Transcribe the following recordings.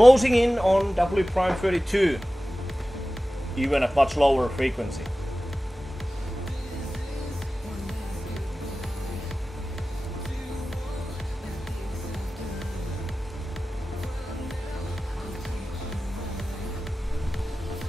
Closing in on W prime 32, even at much lower frequency.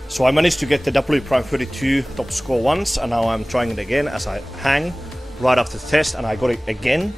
So I managed to get the W prime 32 top score once and now I'm trying it again as I hang right after the test and I got it again.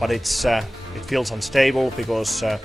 But it's uh, it feels unstable because uh,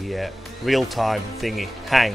the uh, real-time thingy hang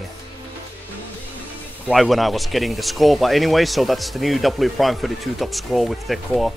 right when I was getting the score. But anyway, so that's the new W Prime 32 top score with the core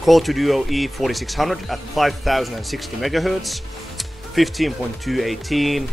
Core 2 Duo E4600 at 5060 megahertz, 15.218.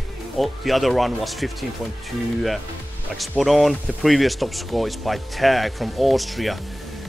The other run was 15.2, uh, like spot on. The previous top score is by Tagg from Austria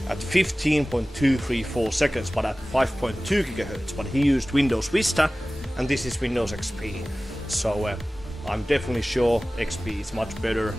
at 15.234 seconds, but at 5.2 gigahertz. But he used Windows Vista, and this is Windows XP. So uh, I'm definitely sure XP is much better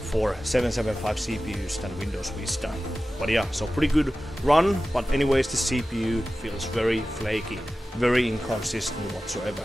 for 775 CPUs than Windows Vista. But yeah, so pretty good run, but anyways the CPU feels very flaky, very inconsistent whatsoever.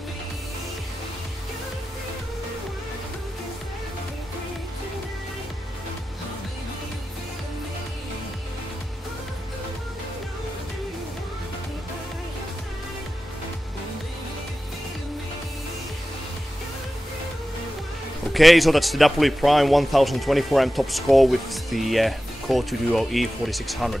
Okay, so that's the W Prime 1024M top score with the uh, Core 2 Duo E4600.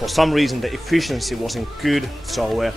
For some reason the efficiency wasn't good, so uh,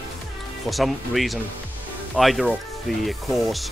for some reason either of the cores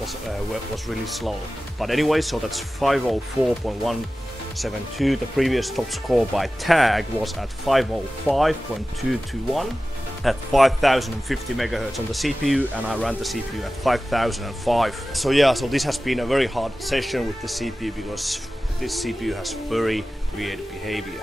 was, uh, was really slow. But anyway, so that's 504.172. The previous top score by Tagg was at 505.221 at 5050 megahertz on the CPU and I ran the CPU at 5005. So yeah, so this has been a very hard session with the CPU because this CPU has very weird behavior.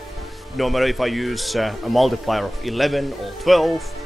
No matter if I use uh, a multiplier of 11 or 12,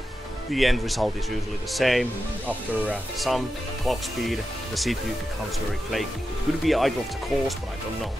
the end result is usually the same. After uh, some clock speed, the CPU becomes very flaky. It could be idle of the cores, but I don't know.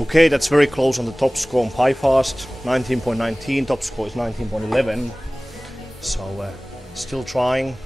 Okay, that's very close on the top score on PiFast, 19.19, top score is 19.11. So, uh, still trying.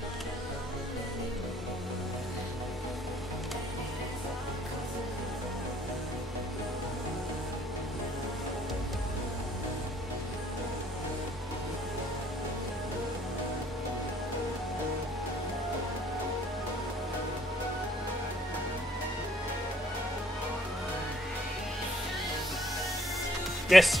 Yes.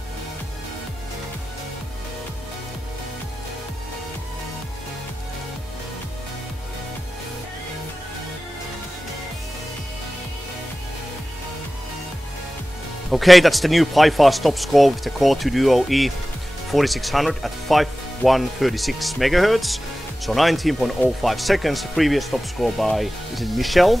Okay, that's the new PiFast top score with the Core 2 Duo E4600 at 5136 megahertz. So 19.05 seconds, the previous top score by, is it Michel?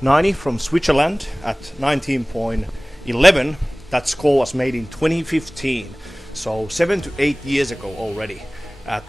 90 from Switzerland at 19.11. That score was made in 2015, so seven to eight years ago already at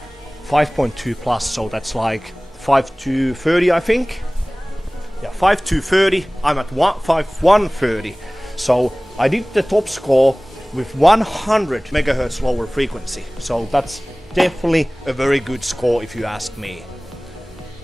5.2 plus, so that's like 5 to 30 I think. Yeah, 5 to 30, I'm at 1, 5 130. So I did the top score with 100 megahertz lower frequency. So that's definitely a very good score if you ask me.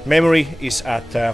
Memory is at uh,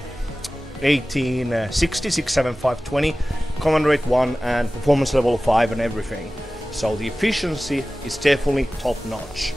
1860, 67520, command rate 1 and performance level 5 and everything. So the efficiency is definitely top notch.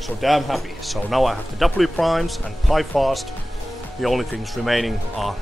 So damn happy. So now I have the W primes and pi fast. The only things remaining are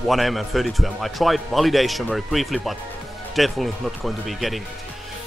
1M and 32M. I tried validation very briefly, but definitely not going to be getting it.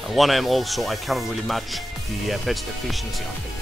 And 1M also, I cannot really match the uh, best efficiency, I think.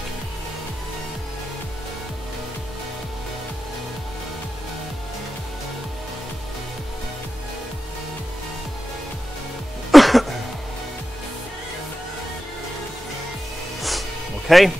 okay.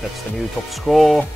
That's the new top score.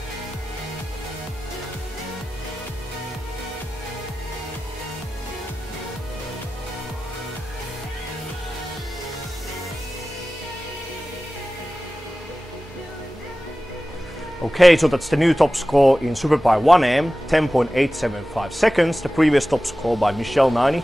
Okay, so that's the new top score in SuperPi 1M, 10.875 seconds. The previous top score by Michel Nani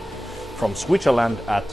from Switzerland at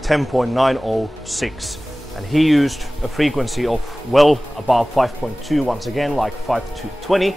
10.906. And he used a frequency of well above 5.2 once again, like 5220.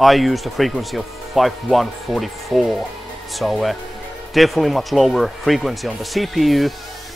I used a frequency of 5144. So uh, definitely much lower frequency on the CPU.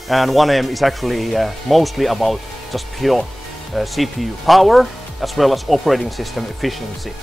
And 1M is actually uh, mostly about just pure uh, CPU power as well as operating system efficiency.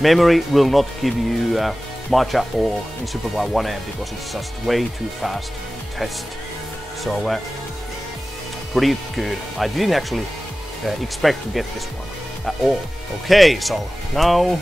Memory will not give you uh, much at all in SuperPi 1M because it's just way too fast to test. So uh, pretty good. I didn't actually uh, expect to get this one at all. Okay, so now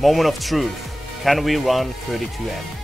moment of truth. Can we run 32M?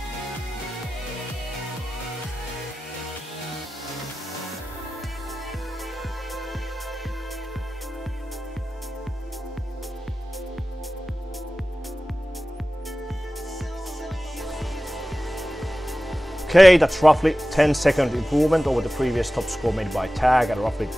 Okay, that's roughly 10 second improvement over the previous top score made by Tagg and roughly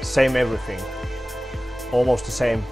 same everything. Almost the same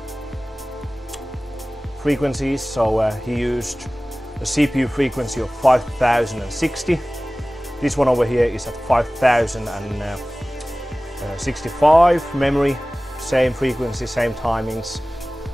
frequencies, so uh, he used a CPU frequency of 5060. This one over here is at 5065. Memory, same frequency, same timings.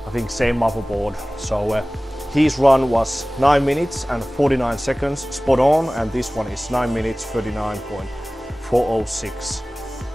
I think same motherboard. So uh, his run was 9 minutes and 49 seconds, spot on, and this one is 9 minutes 39.406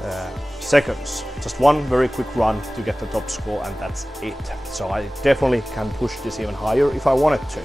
uh, seconds. Just one very quick run to get the top score, and that's it. So I definitely can push this even higher if I wanted to.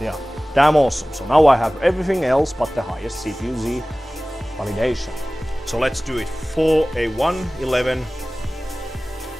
Yeah, damn awesome. So now I have everything else but the highest CPU-Z validation. So let's do it. 4 a 1, 11,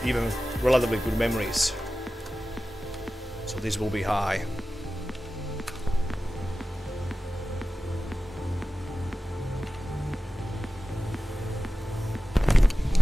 even relatively good memories. So this will be high.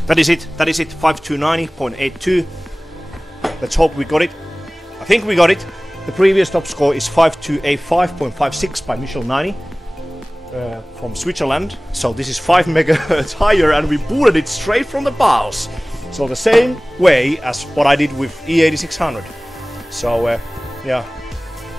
That is it. That is it. 5290.82. Let's hope we got it. I think we got it. The previous top score is 5285.56 by Michel Nani uh, from Switzerland. So this is 5 megahertz higher and we booted it straight from the BIOS. So the same way as what I did with E8600. So uh, yeah,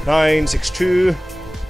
962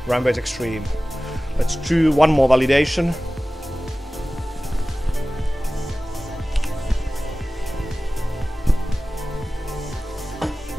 Rampage Extreme. Let's do one more validation.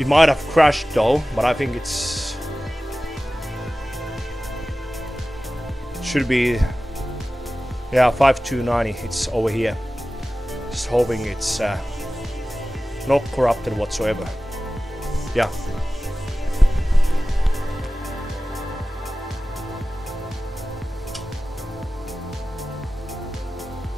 It might have crashed though, but I think it's it should be yeah 5290. It's over here. Just hoping it's uh, not corrupted whatsoever. Yeah.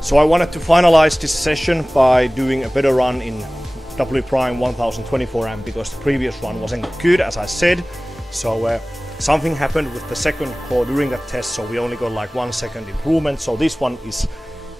So I wanted to finalize this session by doing a better run in W Prime 1024M because the previous one wasn't good as I said. So uh, something happened with the second core during that test so we only got like one second improvement. So this one is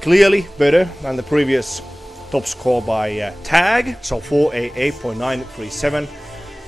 clearly better than the previous top score by uh, Tagg. So 4A 8.937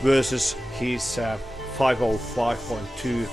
versus his uh, 505.2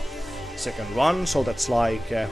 second run. So that's like uh,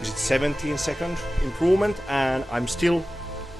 is it 17 second improvement and I'm still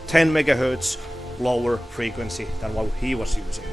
10 megahertz lower frequency than what he was using.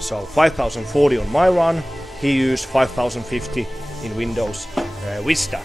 So 5040 on my run, he used 5050 in Windows uh, Vista.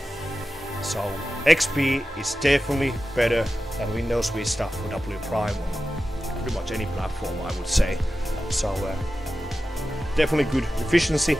So XP is definitely better than Windows Vista for W Prime on pretty much any platform I would say. So uh, definitely good efficiency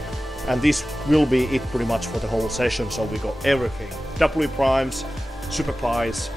And this will be it pretty much for the whole session. So we got everything. W primes, super pies,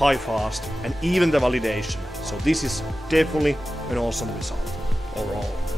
pi fast, and even the validation. So this is definitely an awesome result overall.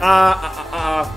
Uh, uh, uh,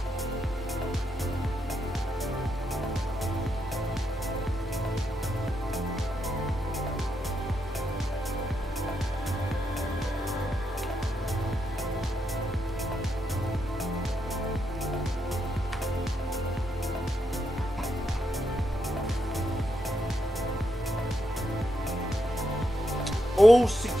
oh six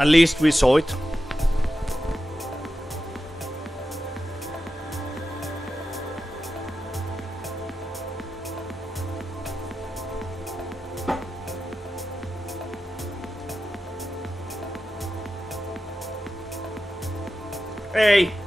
At least we saw it. Hey.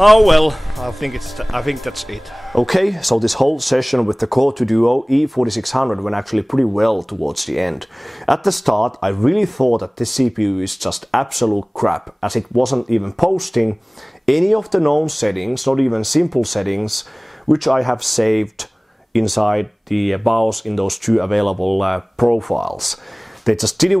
Oh well, I think it's I think that's it. Okay, so this whole session with the Core 2 Duo E4600 went actually pretty well towards the end. At the start, I really thought that this CPU is just absolute crap, as it wasn't even posting any of the known settings, not even simple settings, which I have saved inside the BIOS in those two available uh, profiles. They just didn't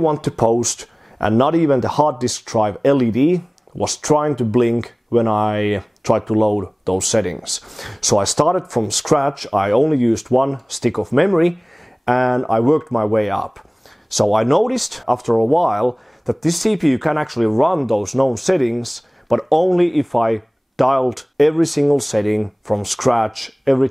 want to post, and not even the hard disk drive LED was trying to blink when I tried to load those settings. So I started from scratch, I only used one stick of memory and I worked my way up. So I noticed after a while that this CPU can actually run those known settings, but only if I dialed every single setting from scratch every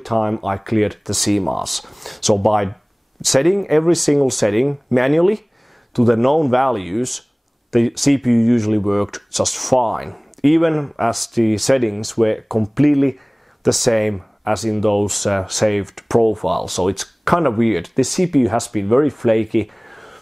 time I cleared the CMOS. So by setting every single setting manually to the known values, the CPU usually worked just fine, even as the settings were completely the same as in those uh, saved profiles. So it's kind of weird. The CPU has been very flaky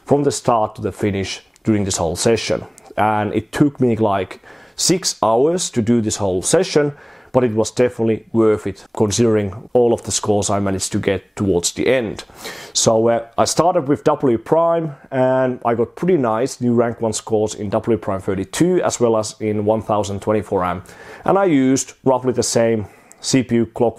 from the start to the finish during this whole session. And it took me like six hours to do this whole session but it was definitely worth it considering all of the scores I managed to get towards the end. So uh, I started with W prime and I got pretty nice new rank 1 scores in W prime 32 as well as in 1024M and I used roughly the same CPU clock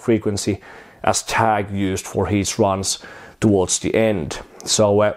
frequency as Tagg used for his runs towards the end. So uh,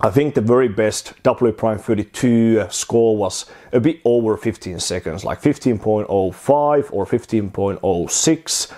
I think the very best W prime 32 uh, score was a bit over 15 seconds, like 15.05 or 15.06,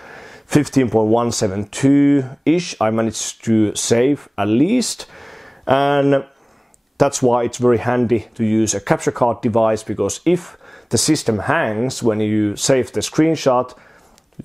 15.172 ish. I managed to save at least, and that's why it's very handy to use a capture card device because if the system hangs when you save the screenshot,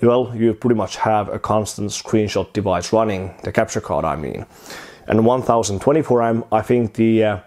well, you pretty much have a constant screenshot device running, the capture card, I mean and 1024M, I think the uh,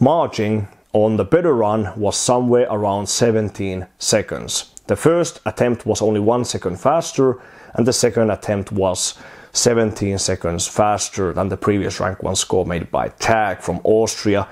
margin on the better run was somewhere around 17 seconds. The first attempt was only one second faster, and the second attempt was 17 seconds faster than the previous rank 1 score made by Tagg from Austria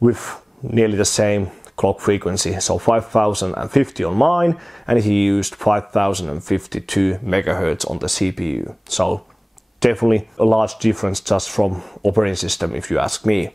with nearly the same clock frequency. So 5050 on mine, and he used 5052 megahertz on the CPU. So definitely a large difference just from operating system if you ask me.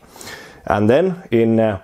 And then in uh,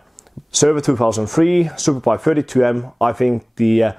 Server 2003 SuperPi 32M, I think the uh,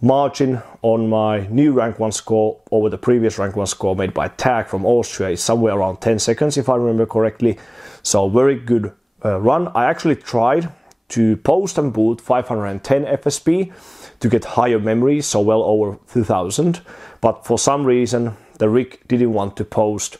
margin on my new rank 1 score over the previous rank 1 score made by Tagg from Austria is somewhere around 10 seconds if I remember correctly. So very good uh, run. I actually tried to post and boot 510 FSB to get higher memory, so well over 2000. But for some reason, the rig didn't want to post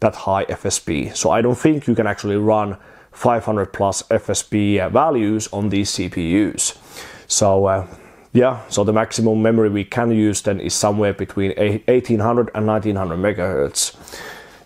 that high FSB. So I don't think you can actually run 500 plus FSB uh, values on these CPUs. So uh, yeah, so the maximum memory we can use then is somewhere between 1800 and 1900 megahertz.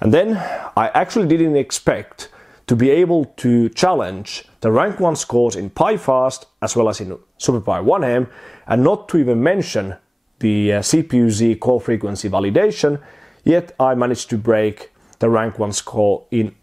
And then I actually didn't expect to be able to challenge the rank 1 scores in PiFast as well as in SuperPI 1M and not to even mention the uh, CPU-Z core frequency validation, yet I managed to break the rank 1 score in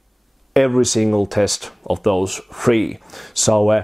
every single test of those three. So uh,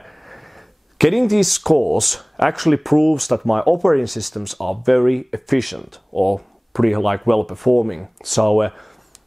getting these scores actually proves that my operating systems are very efficient or pretty like well performing. So uh,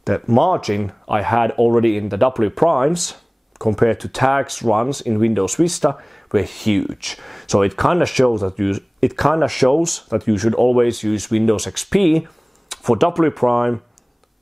the margin I had already in the W primes compared to Tagg's runs in Windows Vista were huge. So it kind of shows that you it kind of shows that you should always use Windows XP for W prime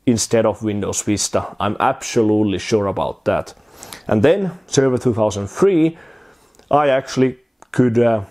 instead of Windows Vista. I'm absolutely sure about that. And then Server 2003, I actually could uh,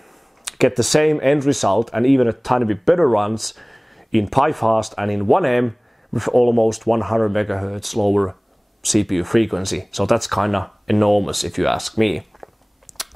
get the same end result and even a tiny bit better runs in PiFast and in 1M with almost 100 megahertz lower CPU frequency. So that's kind of enormous if you ask me.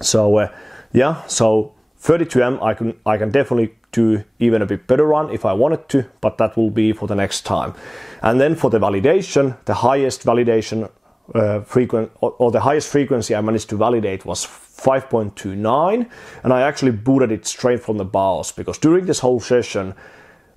So uh, yeah, so 32M I can I can definitely do even a bit better run if I wanted to, but that will be for the next time. And then for the validation, the highest validation uh, frequency or, or the highest frequency I managed to validate was 5.29, and I actually booted it straight from the BIOS because during this whole session,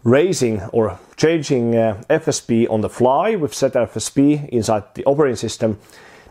raising or changing uh, FSB on the fly with ZFSP inside the operating system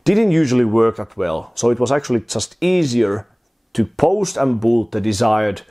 didn't usually work that well. So it was actually just easier to post and boot the desired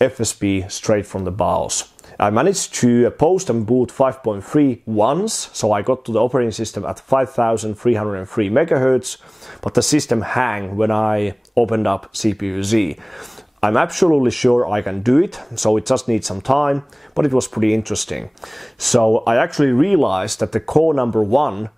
FSB straight from the BIOS. I managed to post and boot 5.3 once, so I got to the operating system at 5303 megahertz, but the system hang when I opened up CPU-Z. I'm absolutely sure I can do it, so it just needs some time, but it was pretty interesting. So I actually realized that the core number one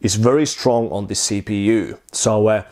is very strong on this CPU. So uh,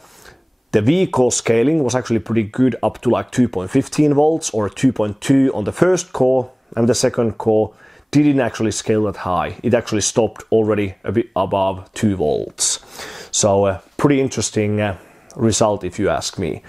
the V-core scaling was actually pretty good up to like 2.15 volts or 2.2 on the first core and the second core didn't actually scale that high. It actually stopped already a bit above 2 volts. So uh, pretty interesting uh, result if you ask me.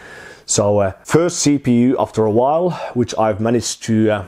So uh, first CPU after a while, which I've managed to uh,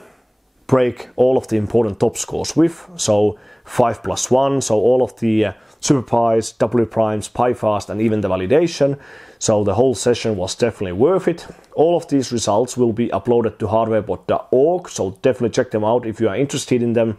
break all of the important top scores with. So 5 plus 1, so all of the uh, SuperPIs, W primes, PiFast and even the validation. So the whole session was definitely worth it. All of these results will be uploaded to hardwarebot.org, so definitely check them out if you are interested in them.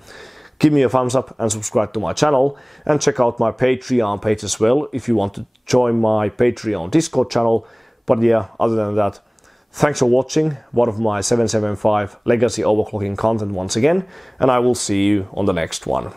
Give me a thumbs up and subscribe to my channel and check out my Patreon page as well if you want to join my Patreon Discord channel. But yeah, other than that, thanks for watching one of my 775 legacy overclocking content once again, and I will see you on the next one.